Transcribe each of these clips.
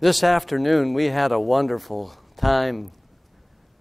This afternoon, we had a wonderful time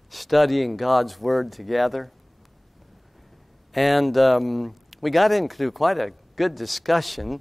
studying God's Word together. And um, we got into quite a good discussion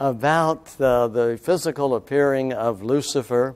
about uh, the physical appearing of Lucifer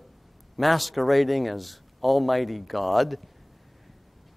masquerading as Almighty God.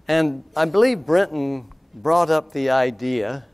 And I believe Brenton brought up the idea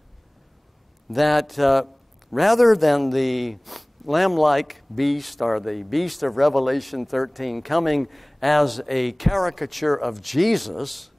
that uh, rather than the lamb like beast or the beast of Revelation 13 coming as a caricature of Jesus,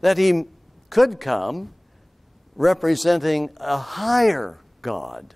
that he could come representing a higher God,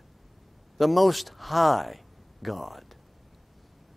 the Most High God.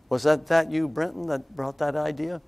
Was that, that you, Brenton, that brought that idea?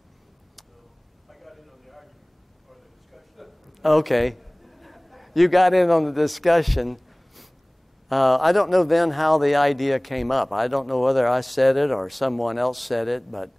Okay. You got in on the discussion. Uh, I don't know then how the idea came up. I don't know whether I said it or someone else said it, but.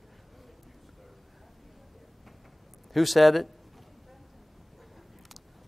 Who said it?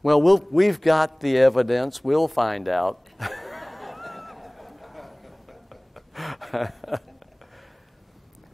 Well, we'll we've got the evidence. We'll find out.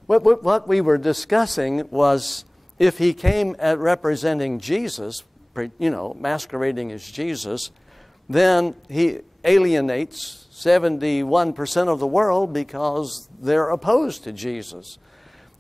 what, what, what we were discussing was if he came at representing Jesus, you know, masquerading as Jesus, then he alienates 71% of the world because they're opposed to Jesus.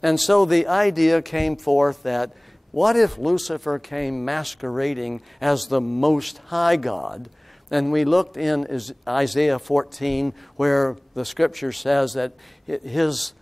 And so the idea came forth that what if Lucifer came masquerading as the Most High God? And we looked in Isaiah 14, where the scripture says that his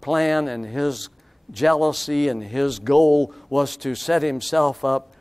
plan and his jealousy and his goal was to set himself up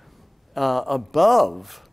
uh, above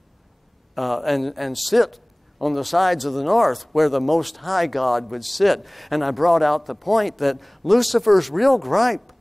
uh, and, and sit on the sides of the north where the Most High God would sit. And I brought out the point that Lucifer's real gripe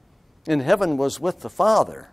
in heaven was with the Father.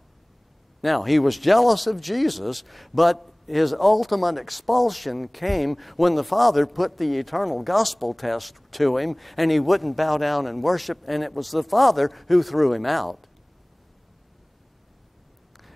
Now, he was jealous of Jesus, but his ultimate expulsion came when the Father put the eternal gospel test to him and he wouldn't bow down and worship, and it was the Father who threw him out.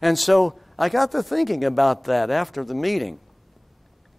And so I got to thinking about that after the meeting.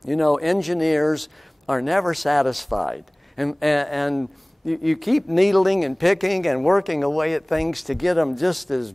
You know, engineers are never satisfied. And, and, and you, keep needling and picking and working away at things to get them just as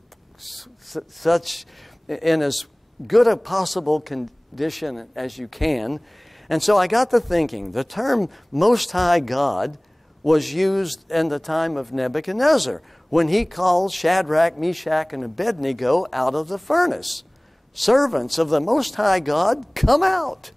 such in as good a possible condition as you can. And so I got to thinking the term Most High God was used in the time of Nebuchadnezzar when he called Shadrach, Meshach, and Abednego out of the furnace. Servants of the Most High God, come out.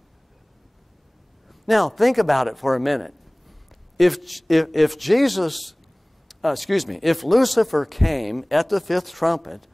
Now, think about it for a minute. If, if, if Jesus, uh, excuse me, if Lucifer came at the fifth trumpet,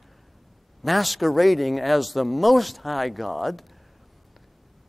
masquerading as the Most High God,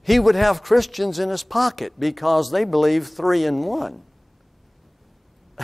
he would have Christians in his pocket because they believe three in one.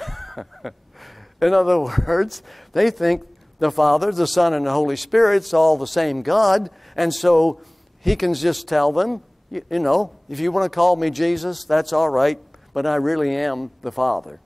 in other words, they think the Father, the Son, and the Holy Spirit's all the same God, and so he can just tell them, you, you know, if you want to call me Jesus, that's all right, but I really am the Father.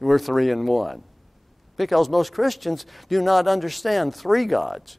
We're three in one. Because most Christians do not understand three gods.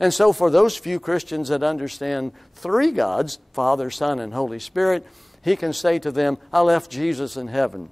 And so, for those few Christians that understand three gods Father, Son, and Holy Spirit he can say to them, I left Jesus in heaven.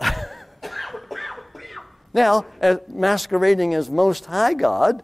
now, as masquerading as Most High God,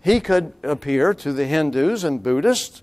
he could appear to the Hindus and Buddhists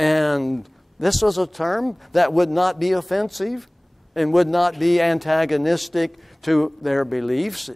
and this was a term that would not be offensive and would not be antagonistic to their beliefs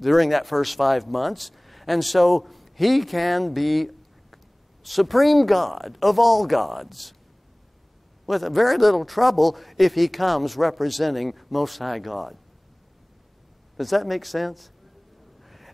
during that first five months. And so he can be supreme God of all gods with very little trouble if he comes representing Most High God. Does that make sense?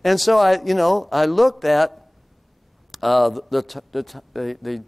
And so I, you know, I looked at uh, the, the, the, the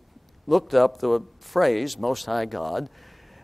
looked up the phrase, Most High God,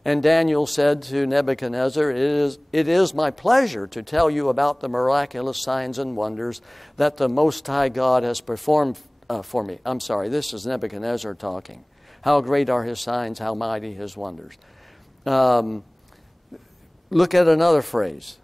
and Daniel said to Nebuchadnezzar, it is, it is my pleasure to tell you about the miraculous signs and wonders that the Most High God has performed uh, for me. I'm sorry, this is Nebuchadnezzar talking. How great are his signs, how mighty his wonders. Um, look at another phrase.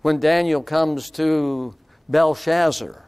When Daniel comes to Belshazzar,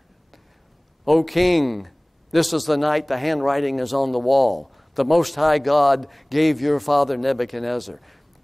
O king, this is the night the handwriting is on the wall. The Most High God gave your father Nebuchadnezzar.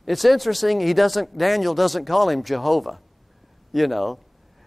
It's interesting, he doesn't, Daniel doesn't call him Jehovah. You know,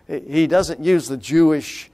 he doesn't use the Jewish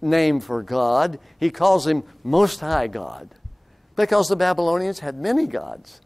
name for God, he calls him Most High God because the Babylonians had many gods.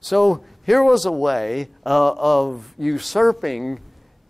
So here was a way uh, of usurping,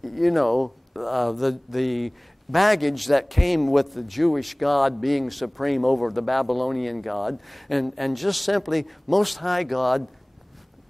you know, uh, the, the baggage that came with the Jewish God being supreme over the Babylonian God, and, and just simply, Most High God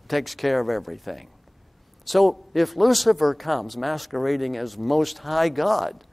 takes care of everything. So if Lucifer comes masquerading as Most High God,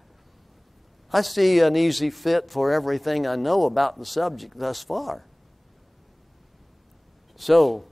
I see an easy fit for everything I know about the subject thus far. So,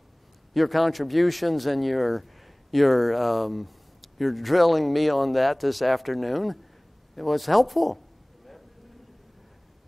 your contributions and your, your, um, your drilling me on that this afternoon, it was helpful.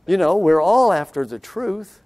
You know, we're all after the truth.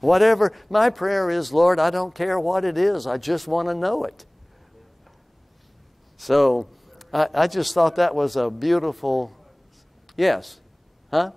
Whatever, my prayer is, Lord, I don't care what it is, I just want to know it. So, I, I just thought that was a beautiful Yes. Huh?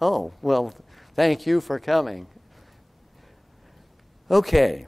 Oh, well, thank you for coming. Okay.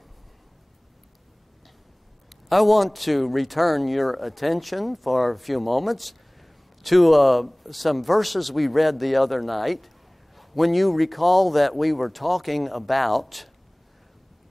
I want to return your attention for a few moments to uh, some verses we read the other night. When you recall that we were talking about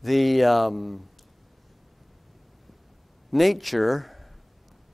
the um, nature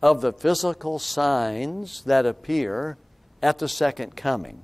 of the physical signs that appear at the second coming.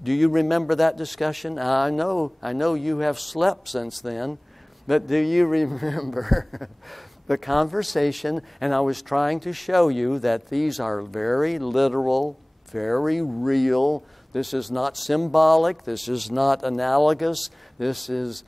Do you remember that discussion? I know, I know you have slept since then, but do you remember the conversation? And I was trying to show you that these are very literal, very real. This is not symbolic, this is not analogous, this is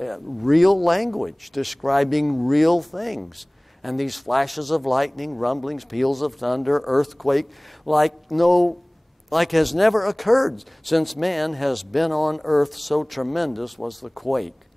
uh, real language describing real things and these flashes of lightning, rumblings, peals of thunder, earthquake, like no like has never occurred since man has been on earth so tremendous was the quake.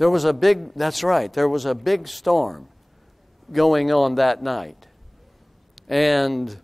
There was a big that's right, there was a big storm going on that night. And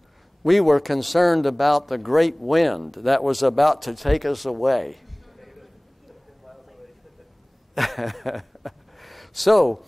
we were concerned about the great wind that was about to take us away. so,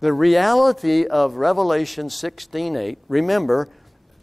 the reality of Revelation 16:8, remember,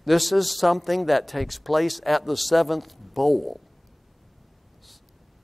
this is something that takes place at the seventh bowl.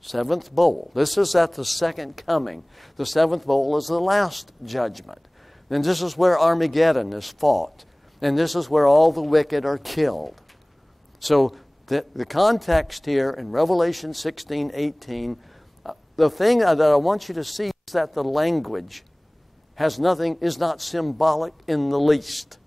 Seventh bowl. This is at the second coming. The seventh bowl is the last judgment. And this is where Armageddon is fought. And this is where all the wicked are killed. So the, the context here in Revelation 16 18, uh, the thing that I want you to see is that the language has nothing, is not symbolic in the least.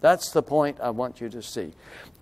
That's the point I want you to see.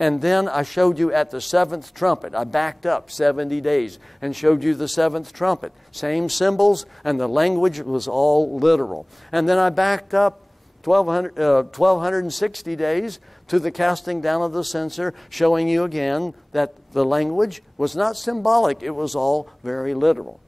And then I showed you at the seventh trumpet. I backed up 70 days and showed you the seventh trumpet. Same symbols, and the language was all literal. And then I backed up 1200, uh, 1260 days to the casting down of the censer, showing you again that the language was not symbolic, it was all very literal.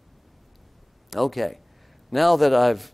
Okay, now that I've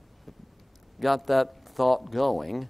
got that thought going,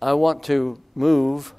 I want to move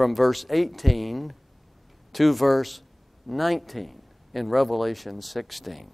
from verse 18 to verse 19 in Revelation 16.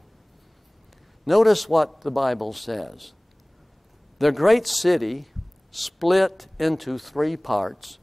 Notice what the Bible says. The great city split into three parts,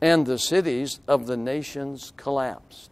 and the cities of the nations collapsed.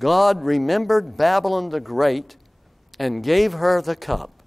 God remembered Babylon the Great and gave her the cup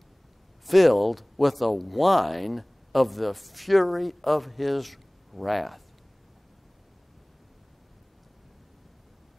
filled with the wine of the fury of his wrath.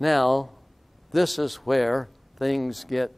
Now, this is where things get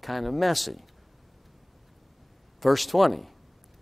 kind of messy. Verse 20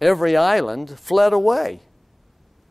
Every island fled away,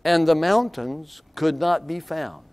and the mountains could not be found.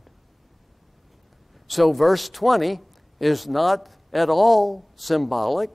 So, verse 20 is not at all symbolic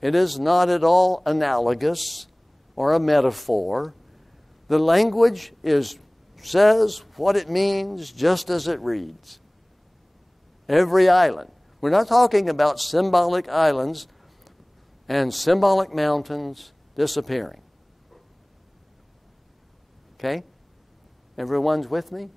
it is not at all analogous or a metaphor. The language is, says what it means just as it reads. Every island. We're not talking about symbolic islands and symbolic mountains disappearing. Okay? Everyone's with me?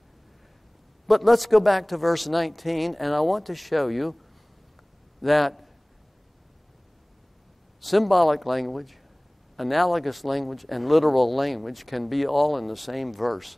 But let's go back to verse 19, and I want to show you that symbolic language, analogous language and literal language can be all in the same verse.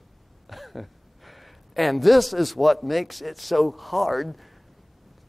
and this is what makes it so hard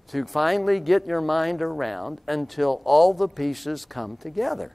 to finally get your mind around until all the pieces come together.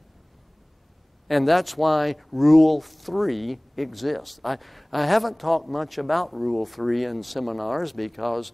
And that's why Rule 3 exists. I, I haven't talked much about Rule 3 in seminars because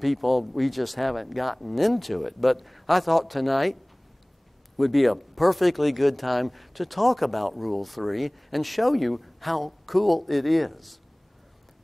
people, we just haven't gotten into it. But I thought tonight would be a perfectly good time to talk about Rule 3 and show you how cool it is.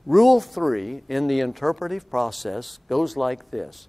Rule 3 in the interpretive process goes like this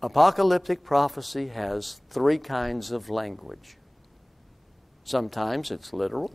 Apocalyptic prophecy has three kinds of language. Sometimes it's literal,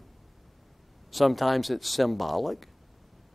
sometimes it's symbolic,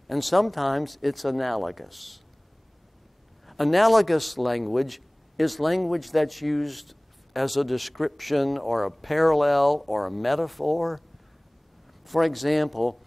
and sometimes it's analogous. Analogous language is language that's used as a description or a parallel or a metaphor. For example,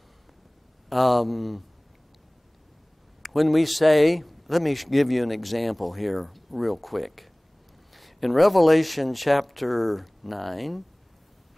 um, when we say, let me give you an example here, real quick. In Revelation chapter 9,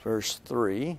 verse 3,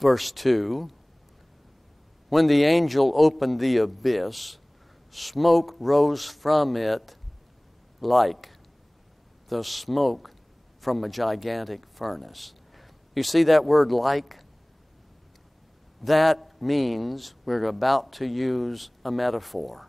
verse 2, when the angel opened the abyss, smoke rose from it like the smoke from a gigantic furnace. You see that word like? That means we're about to use a metaphor.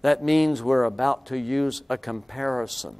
That means we're about to use a comparison.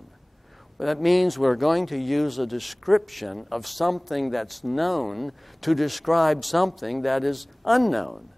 That means we're going to use a description of something that's known to describe something that is unknown.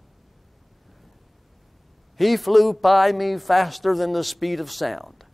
He flew by me faster than the speed of sound.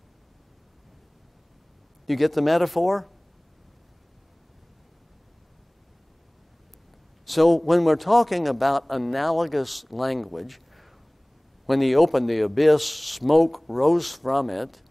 You get the metaphor? So, when we're talking about analogous language, when he opened the abyss, smoke rose from it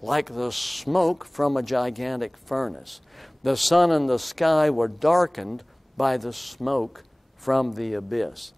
like the smoke from a gigantic furnace. The sun and the sky were darkened by the smoke from the abyss.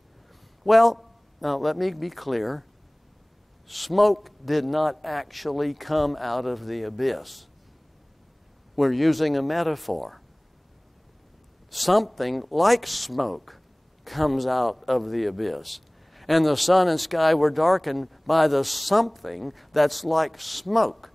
Well, now let me be clear. Smoke did not actually come out of the abyss. We're using a metaphor. Something like smoke comes out of the abyss. And the sun and sky were darkened by the something that's like smoke.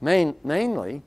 Main, mainly,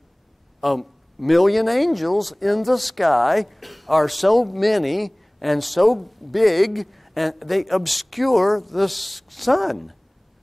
a million angels in the sky are so many and so big, and they obscure the sun.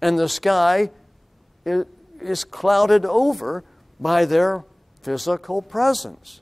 And the sky is clouded over by their physical presence.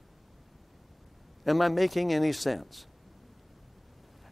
Am I making any sense?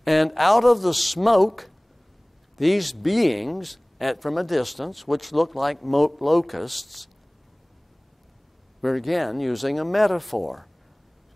And out of the smoke, these beings, at, from a distance, which look like locusts, we're again using a metaphor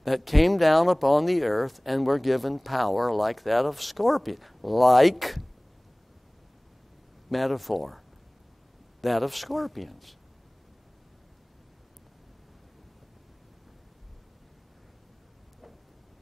that came down upon the earth and were given power like that of scorpion, like metaphor, that of scorpions.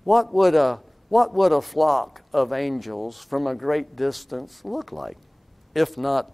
What would a, what would a flock of angels from a great distance look like, if not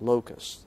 locusts?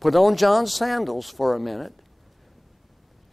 Put on John's sandals for a minute.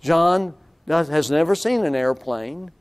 John has never seen an airplane.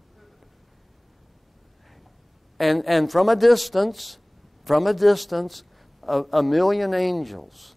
And, and from a distance, from a distance, a, a million angels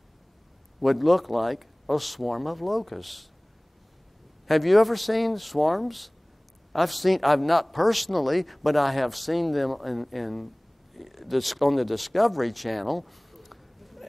would look like a swarm of locusts. Have you ever seen swarms? I've seen, I've not personally, but I have seen them in, in on the Discovery Channel,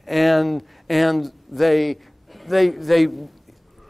and and they they they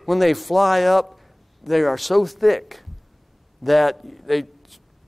when they fly up, they are so thick that they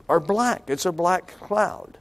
are black. It's a black cloud.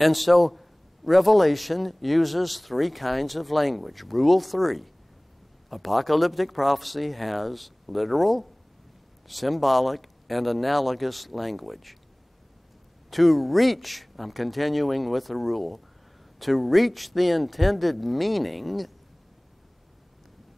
And so Revelation uses three kinds of language. Rule three apocalyptic prophecy has literal, symbolic, and analogous language. To reach, I'm continuing with the rule, to reach the intended meaning,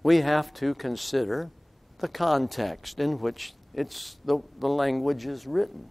we have to consider the context in which it's the, the language is written.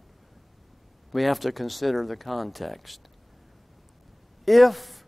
We have to consider the context. If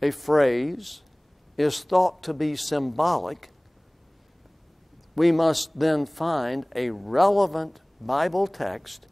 a phrase is thought to be symbolic, we must then find a relevant Bible text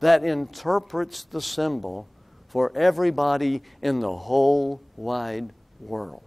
that interprets the symbol for everybody in the whole wide world.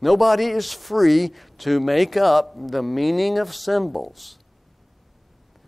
Nobody is free to make up the meaning of symbols.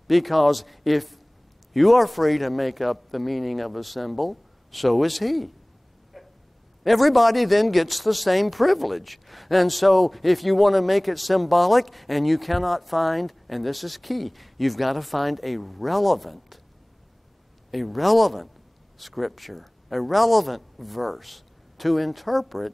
Because if you are free to make up the meaning of a symbol, so is he. Everybody then gets the same privilege. And so, if you want to make it symbolic and you cannot find, and this is key, you've got to find a relevant, a relevant scripture, a relevant verse to interpret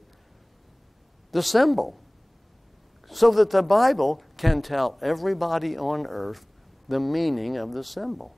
the symbol so that the Bible can tell everybody on earth the meaning of the symbol.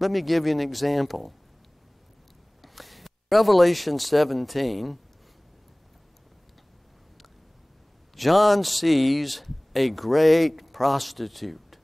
Let me give you an example. Revelation 17, John sees a great prostitute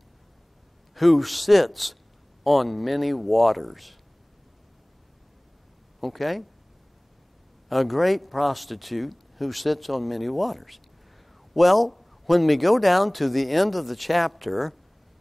who sits on many waters. Okay? A great prostitute who sits on many waters. Well, when we go down to the end of the chapter,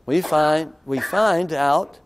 we find, we find out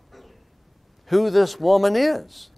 who this woman is.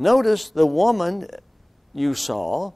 Notice the woman you saw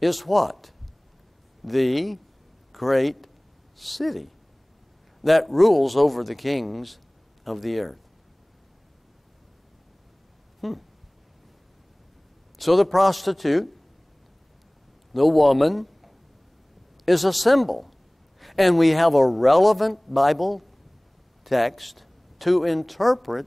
is what? The great city that rules over the kings of the earth. Hmm. So the prostitute, the woman, is a symbol. And we have a relevant Bible text to interpret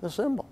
the symbol.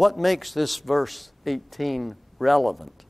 What makes this verse 18 relevant?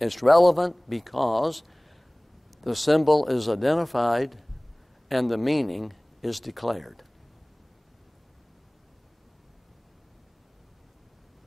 It's relevant because the symbol is identified and the meaning is declared.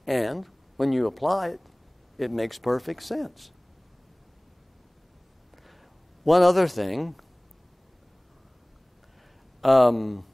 And when you apply it, it makes perfect sense. One other thing um,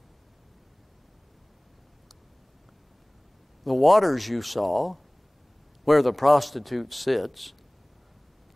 The waters you saw, where the prostitute sits,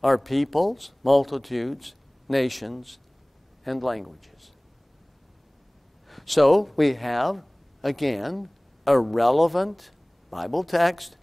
are peoples, multitudes, nations, and languages. So we have, again, a relevant Bible text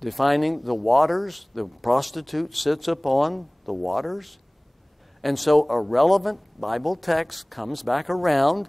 defining the waters. The prostitute sits upon the waters. And so a relevant Bible text comes back around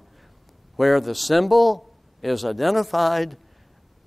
where the symbol is identified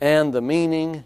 and the meaning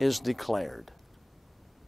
is declared.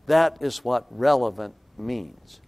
That is what relevant means.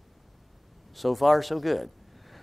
So far, so good.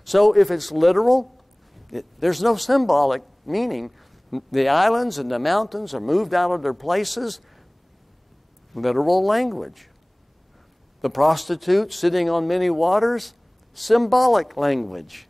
So if it's literal, it, there's no symbolic meaning. The islands and the mountains are moved out of their places. Literal language. The prostitute sitting on many waters, symbolic language.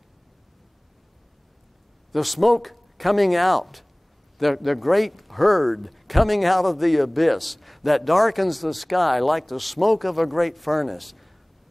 The smoke coming out, the, the great herd coming out of the abyss that darkens the sky like the smoke of a great furnace.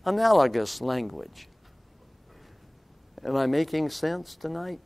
Analogous language. Am I making sense tonight?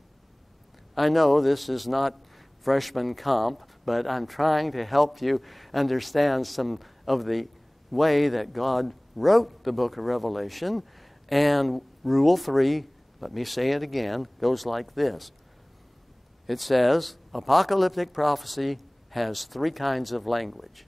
I know this is not freshman comp, but I'm trying to help you understand some of the way that God wrote the book of Revelation. And rule three, let me say it again, goes like this it says apocalyptic prophecy has three kinds of language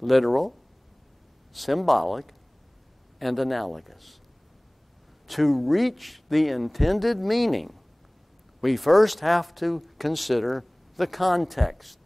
literal, symbolic, and analogous. To reach the intended meaning, we first have to consider the context.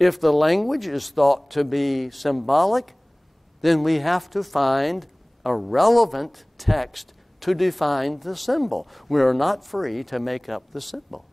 If the language is thought to be symbolic, then we have to find a relevant text to define the symbol. We are not free to make up the symbol.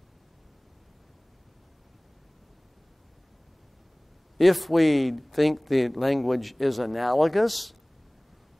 If we think the language is analogous,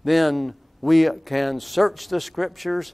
then we can search the scriptures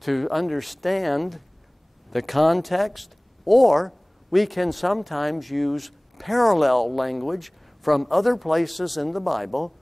to understand the context, or we can sometimes use parallel language from other places in the Bible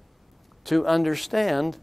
to understand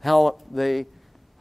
how they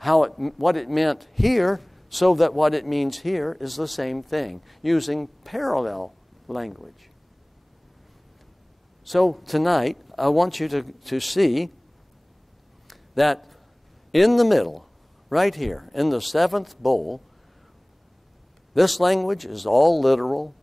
how it, what it meant here so that what it means here is the same thing using parallel language. So tonight, I want you to, to see that in the middle, right here, in the seventh bowl, this language is all literal.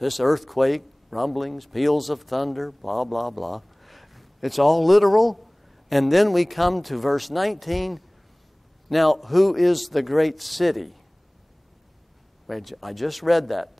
This earthquake, rumblings, peals of thunder, blah, blah, blah. It's all literal. And then we come to verse 19. Now, who is the great city? I just read that.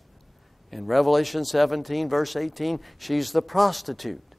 In Revelation 17, verse 18, she's the prostitute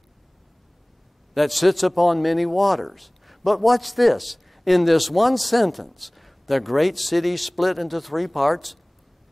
that sits upon many waters. But watch this. In this one sentence, the great city split into three parts.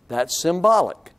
That's symbolic.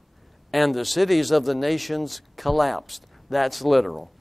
And the cities of the nations collapsed. That's literal.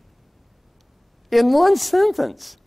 In one sentence.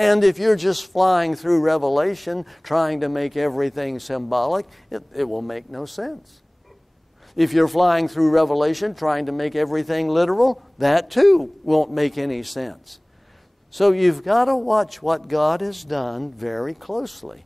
And if you're just flying through Revelation trying to make everything symbolic, it, it will make no sense. If you're flying through Revelation trying to make everything literal, that too won't make any sense. So you've got to watch what God has done very closely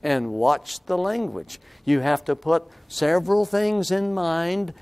and watch the language. You have to put several things in mind.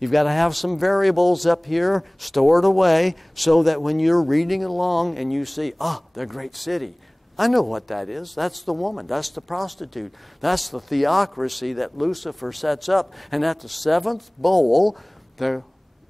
You've got to have some variables up here stored away so that when you're reading along and you see, ah, oh, the great city, I know what that is. That's the woman. That's the prostitute. That's the theocracy that Lucifer sets up. And at the seventh bowl, the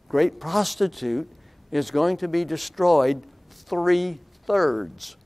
great prostitute is going to be destroyed three thirds.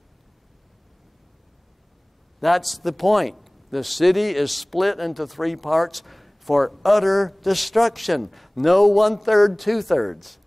That's the point. The city is split into three parts for utter destruction. No one third, two thirds.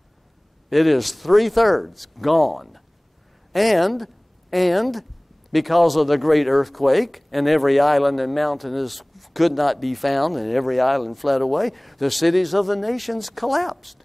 It is three thirds gone. And, and, because of the great earthquake, and every island and mountain is, could not be found, and every island fled away, the cities of the nations collapsed.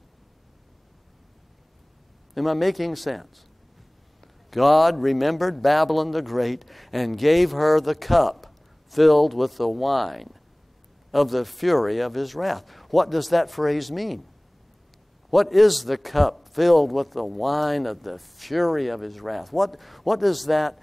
Am I making sense? God remembered Babylon the Great and gave her the cup filled with the wine of the fury of his wrath. What does that phrase mean? What is the cup filled with the wine of the fury of his wrath? What, what does that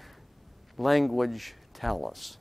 language tell us?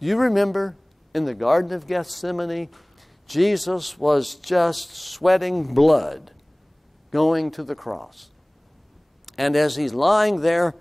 Do you remember in the Garden of Gethsemane, Jesus was just sweating blood going to the cross. And as he's lying there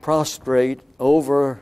prostrate over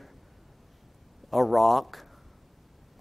a rock,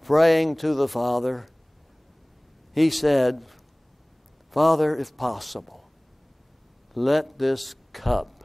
praying to the Father, he said, Father, if possible, let this cup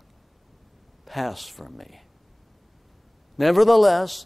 pass from me. Nevertheless,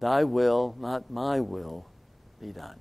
thy will, not my will, be done.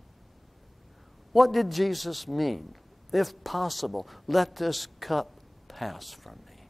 What did Jesus mean? If possible, let this cup pass from me.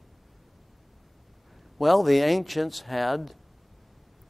Well, the ancients had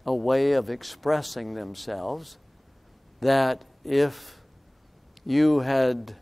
a way of expressing themselves that if you had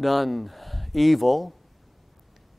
done evil,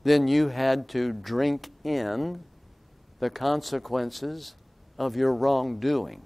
then you had to drink in the consequences of your wrongdoing.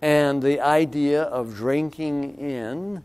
And the idea of drinking in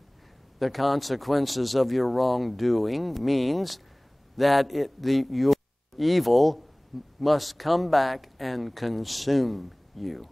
the consequences of your wrongdoing means that it, the, your evil must come back and consume you.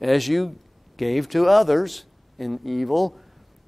As you gave to others in evil,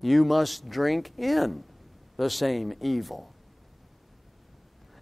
you must drink in the same evil.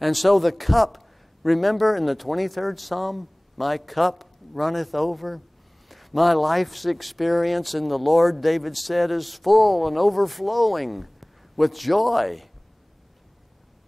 And so the cup, remember in the 23rd Psalm, my cup runneth over. My life's experience in the Lord, David said, is full and overflowing with joy.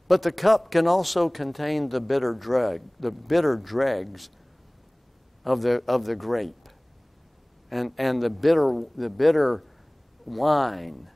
But the cup can also contain the bitter drug, the bitter dregs of the, of the grape and, and the, bitter, the bitter wine.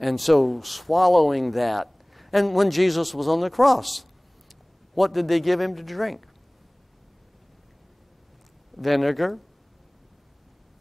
And so swallowing that. And when Jesus was on the cross, what did they give him to drink? Vinegar.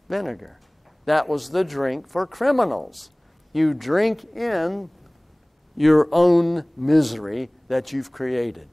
Vinegar. That was the drink for criminals. You drink in your own misery that you've created.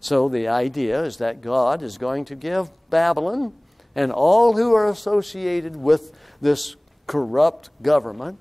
So the idea is that God is going to give Babylon and all who are associated with this corrupt government,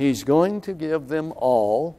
He's going to give them all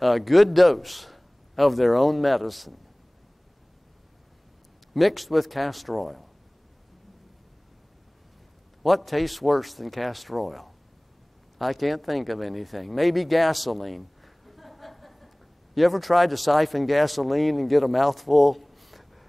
a good dose of their own medicine mixed with castor oil. What tastes worse than castor oil? I can't think of anything. Maybe gasoline. You ever tried to siphon gasoline and get a mouthful?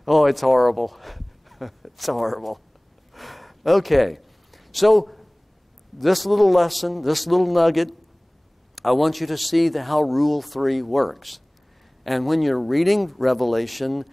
Oh, it's horrible. it's horrible. Okay, so this little lesson, this little nugget, I want you to see the, how Rule 3 works. And when you're reading Revelation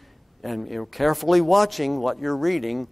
and you're carefully watching what you're reading,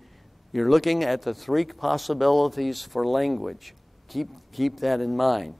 you're looking at the three possibilities for language. Keep, keep that in mind.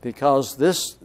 Because this,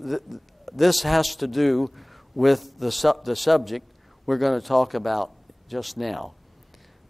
this has to do with the, su- the subject we're going to talk about just now.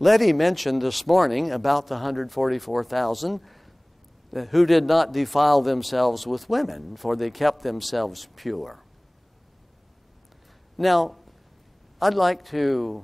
Letty mentioned this morning about the 144,000 who did not defile themselves with women, for they kept themselves pure. Now, I'd like to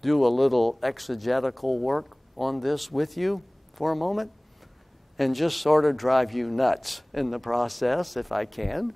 do a little exegetical work on this with you for a moment and just sort of drive you nuts in the process if I can.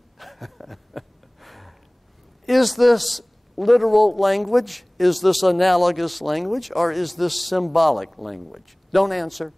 is this literal language? Is this analogous language? Or is this symbolic language? Don't answer.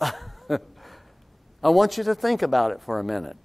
I want you to think about it for a minute.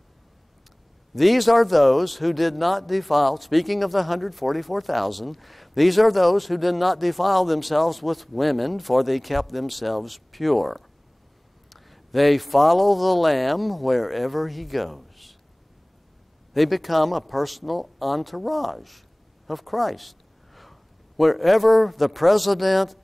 These are those who did not defile, speaking of the 144,000, these are those who did not defile themselves with women, for they kept themselves pure. They follow the Lamb wherever he goes. They become a personal entourage of Christ. Wherever the president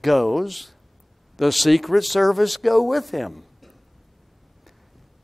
goes, the Secret Service go with him.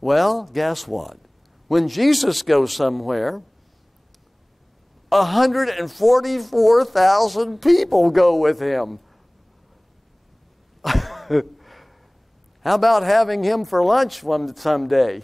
Well, guess what? When Jesus goes somewhere, 144,000 people go with him. How about having him for lunch one someday?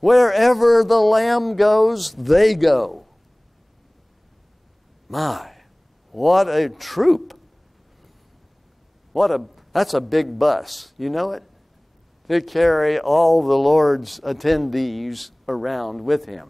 Wherever the lamb goes, they go. My, what a troop. What a that's a big bus. You know it? To carry all the Lord's attendees around with him.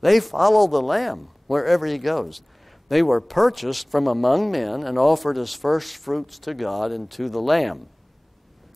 They follow the Lamb wherever he goes. They were purchased from among men and offered as first fruits to God and to the Lamb.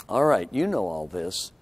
All right, you know all this.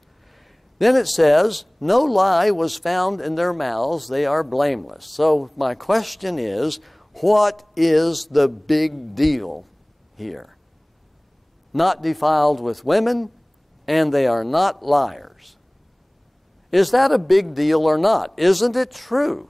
Then it says, No lie was found in their mouths, they are blameless. So, my question is, what is the big deal here? Not defiled with women, and they are not liars. Is that a big deal or not? Isn't it true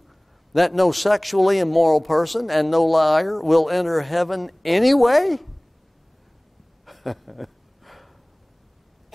that no sexually immoral person and no liar will enter heaven anyway?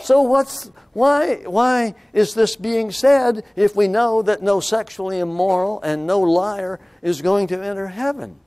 so what's why why is this being said if we know that no sexually immoral and no liar is going to enter heaven?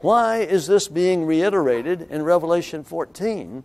Why is this being reiterated in Revelation 14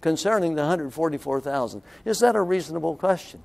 concerning the 144,000? Is that a reasonable question?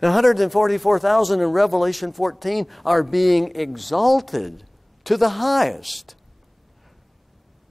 The 144,000 in Revelation 14 are being exalted to the highest.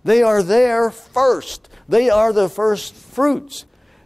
They are there first. They are the first fruits.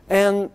And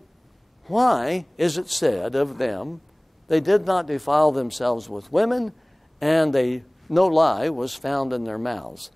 why is it said of them, they did not defile themselves with women, and they, no lie was found in their mouths?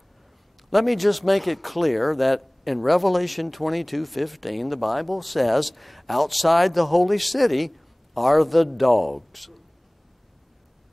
Let me just make it clear that in Revelation 22 15, the Bible says, outside the holy city, are the dogs.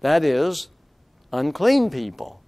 That is, unclean people.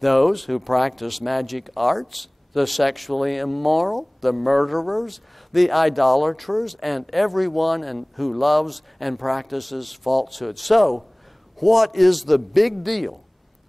Those who practice magic arts, the sexually immoral, the murderers, the idolaters, and everyone who loves and practices falsehood. So, what is the big deal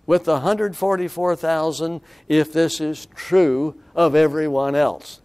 with the 144,000 if this is true of everyone else?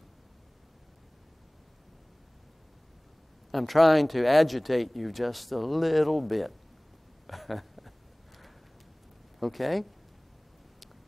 I'm trying to agitate you just a little bit. okay?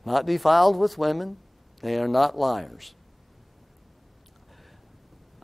Not defiled with women, they are not liars.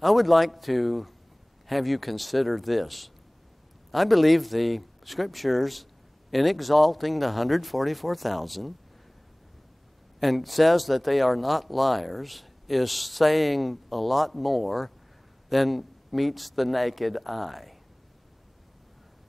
I would like to have you consider this. I believe the scriptures, in exalting the 144,000, and says that they are not liars, is saying a lot more than meets the naked eye.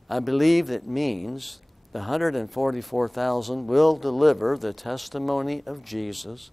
I believe it means the 144,000 will deliver the testimony of Jesus,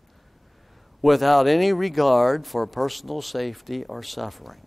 without any regard for personal safety or suffering.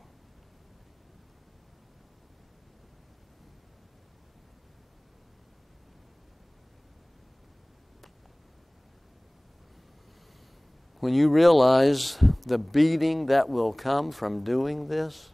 When you realize the beating that will come from doing this,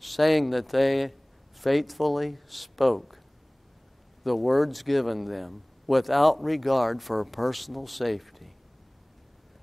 saying that they faithfully spoke the words given them without regard for personal safety,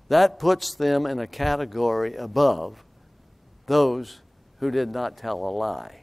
that puts them in a category above those who did not tell a lie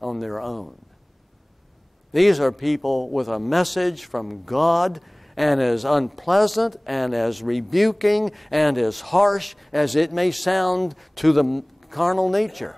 on their own. These are people with a message from God and as unpleasant and as rebuking and as harsh as it may sound to the carnal nature.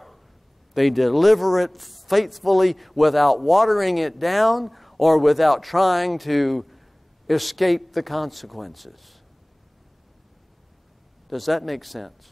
They deliver it faithfully without watering it down or without trying to escape the consequences. Does that make sense?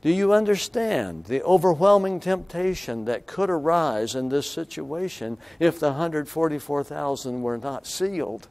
Do you understand the overwhelming temptation that could arise in this situation if the 144,000 were not sealed?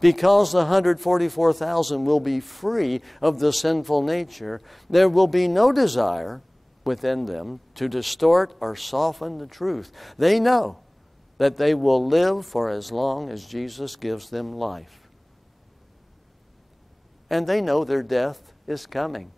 Because the 144,000 will be free of the sinful nature, there will be no desire within them to distort or soften the truth. They know that they will live for as long as Jesus gives them life. And they know their death is coming.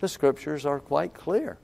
The scriptures are quite clear.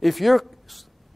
If you're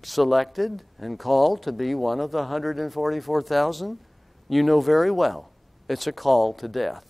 selected and called to be one of the 144,000, you know very well it's a call to death.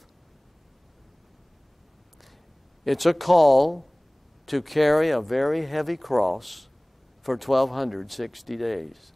It's a call to carry a very heavy cross for 1260 days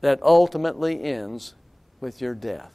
that ultimately ends with your death.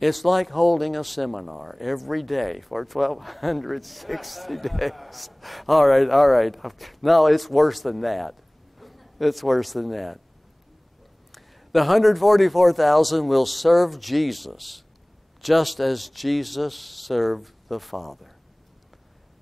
It's like holding a seminar every day for 1,260 days. All right, all right. No, it's worse than that. It's worse than that. The 144,000 will serve Jesus just as Jesus served the Father.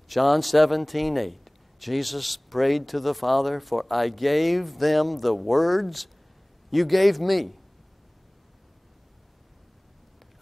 John 17, 8. Jesus prayed to the Father, For I gave them the words you gave me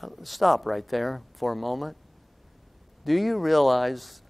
uh, Stop right there for a moment. Do you realize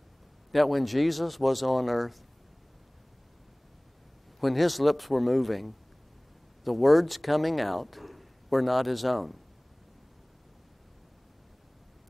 that when Jesus was on earth, when his lips were moving, the words coming out were not his own?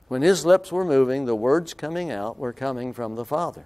When his lips were moving, the words coming out were coming from the Father.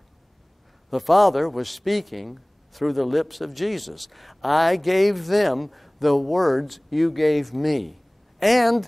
The Father was speaking through the lips of Jesus. I gave them the words you gave me. And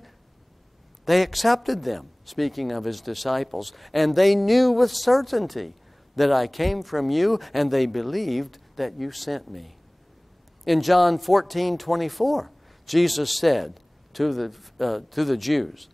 they accepted them, speaking of his disciples, and they knew with certainty that I came from you, and they believed that you sent me. In John 14 24, Jesus said to the, uh, to the Jews,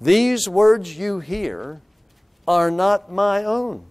These words you hear are not my own,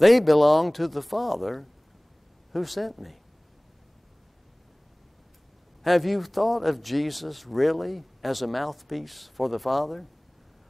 they belong to the Father who sent me. Have you thought of Jesus really as a mouthpiece for the Father?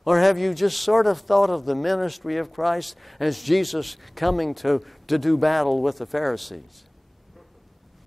Or have you just sort of thought of the ministry of Christ as Jesus coming to, to do battle with the Pharisees?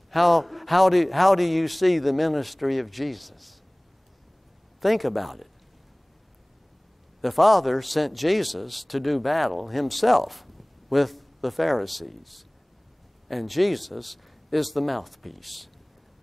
How, how, do, how do you see the ministry of Jesus? Think about it. The Father sent Jesus to do battle himself with the Pharisees, and Jesus is the mouthpiece.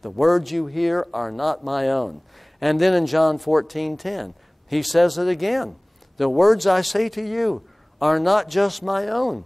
The words you hear are not my own. And then in John 14 10, he says it again. The words I say to you are not just my own.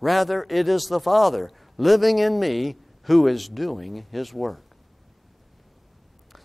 Rather, it is the Father living in me who is doing his work.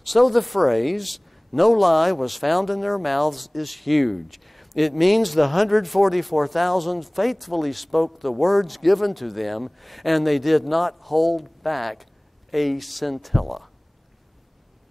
So the phrase, no lie was found in their mouths, is huge. It means the 144,000 faithfully spoke the words given to them, and they did not hold back a scintilla.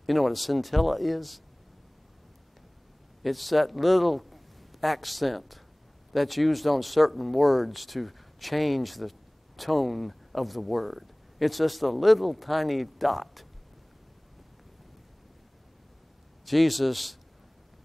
You know what a scintilla is? It's that little accent that's used on certain words to change the tone of the word. It's just a little tiny dot. Jesus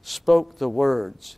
spoke the words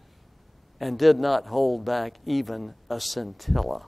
and did not hold back even a scintilla.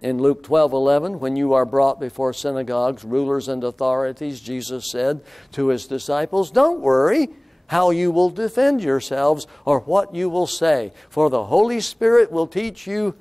In Luke 12 11, when you are brought before synagogues, rulers, and authorities, Jesus said to his disciples, Don't worry how you will defend yourselves or what you will say, for the Holy Spirit will teach you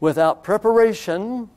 without preparation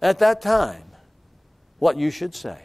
at that time what you should say.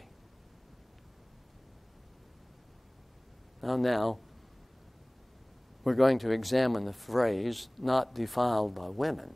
Now, now, we're going to examine the phrase, not defiled by women.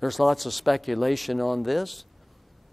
There's lots of speculation on this.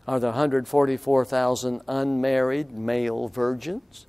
Are there 144,000 unmarried male virgins?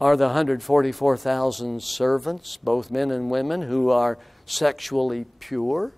Are the 144,000 servants, both men and women, who are sexually pure?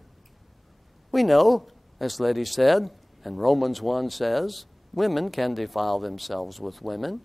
We know, as Letty said, and Romans 1 says, women can defile themselves with women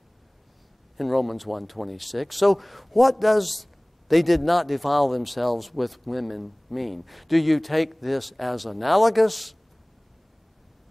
in Romans 1:26. So what does they did not defile themselves with women mean? Do you take this as analogous,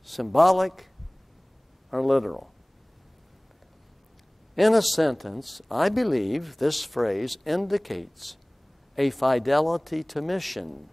symbolic, or literal? In a sentence, I believe this phrase indicates a fidelity to mission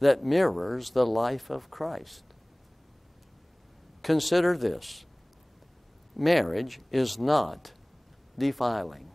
that mirrors the life of Christ. Consider this marriage is not defiling.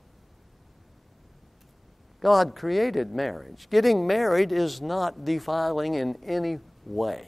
God created marriage. Getting married is not defiling in any way.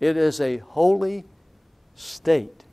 It is a holy state,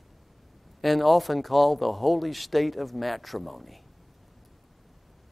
and often called the holy state of matrimony.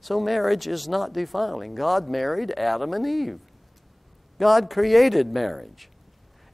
So, marriage is not defiling. God married Adam and Eve. God created marriage.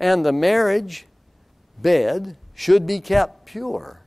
And the marriage bed should be kept pure.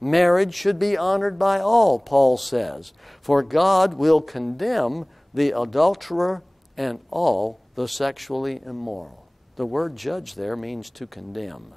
Marriage should be honored by all, Paul says, for God will condemn the adulterer and all the sexually immoral. The word judge there means to condemn.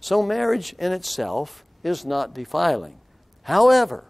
So, marriage in itself is not defiling. However,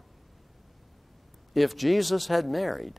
if Jesus had married,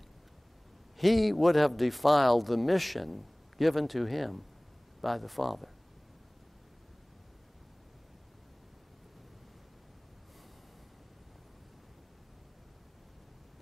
he would have defiled the mission given to him by the Father.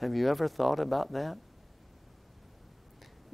Have you ever thought about that?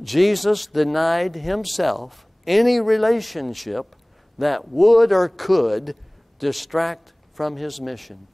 Jesus denied himself any relationship that would or could distract from his mission.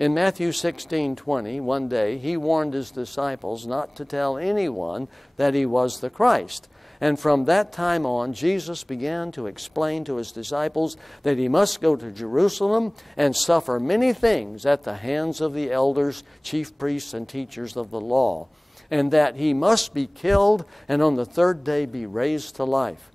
In Matthew 16 20, one day, he warned his disciples not to tell anyone that he was the Christ. And from that time on, Jesus began to explain to his disciples that he must go to Jerusalem and suffer many things at the hands of the elders, chief priests, and teachers of the law, and that he must be killed and on the third day be raised to life.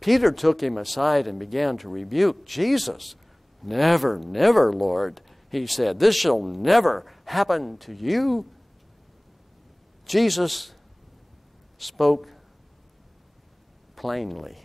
Peter took him aside and began to rebuke Jesus. Never, never, Lord, he said. This shall never happen to you. Jesus spoke plainly.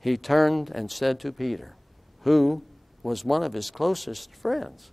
He turned and said to Peter, who was one of his closest friends,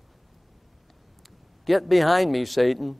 Get behind me, Satan.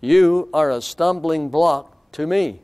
You are a stumbling block to me.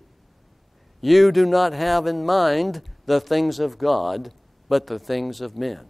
You do not have in mind the things of God, but the things of men.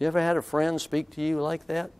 You ever had a friend speak to you like that?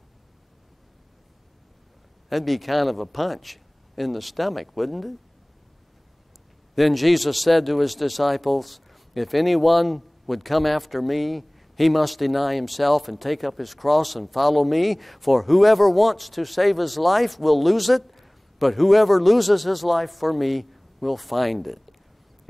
That'd be kind of a punch in the stomach, wouldn't it? Then Jesus said to his disciples, If anyone would come after me, he must deny himself and take up his cross and follow me. For whoever wants to save his life will lose it, but whoever loses his life for me will find it.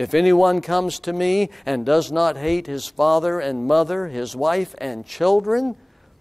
If anyone comes to me and does not hate his father and mother, his wife and children,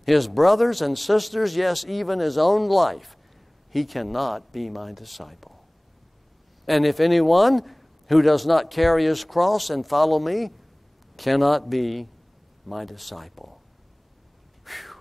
his brothers and sisters, yes, even his own life, he cannot be my disciple. And if anyone who does not carry his cross and follow me cannot be my disciple. Whew.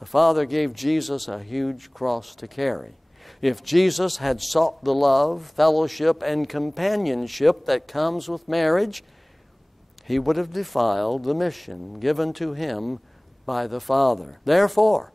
The Father gave Jesus a huge cross to carry. If Jesus had sought the love, fellowship, and companionship that comes with marriage, he would have defiled the mission given to him by the Father. Therefore,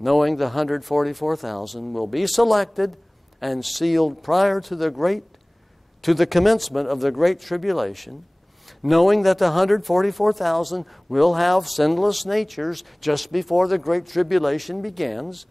knowing the 144,000 will be selected and sealed prior to the great to the commencement of the great tribulation, knowing that the 144,000 will have sinless natures just before the Great Tribulation begins,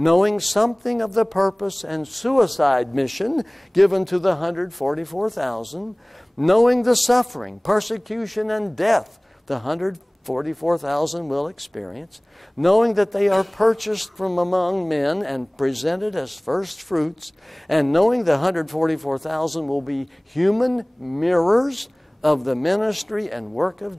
knowing something of the purpose and suicide mission given to the 144,000, knowing the suffering, persecution, and death the 144,000 will experience, knowing that they are purchased from among men and presented as first fruits, and knowing the 144,000 will be human mirrors of the ministry and work of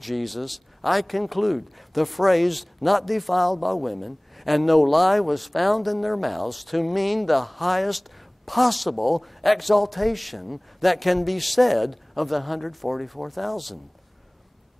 Jesus, I conclude the phrase, not defiled by women, and no lie was found in their mouths, to mean the highest possible exaltation that can be said of the 144,000.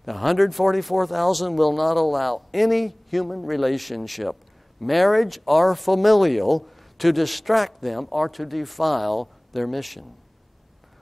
The 144,000 will not allow any human relationship, marriage or familial, to distract them or to defile their mission.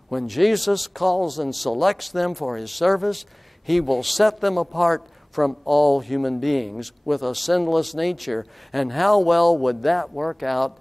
When Jesus calls and selects them for his service, he will set them apart from all human beings with a sinless nature. And how well would that work out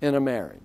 in a marriage?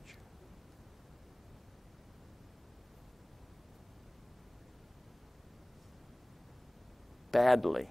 Badly.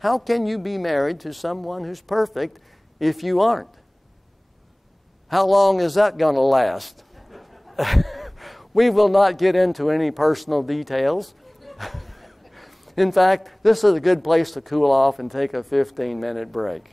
How can you be married to someone who's perfect if you aren't? How long is that going to last? We will not get into any personal details. In fact, this is a good place to cool off and take a 15 minute break.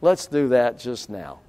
Let's do that just now.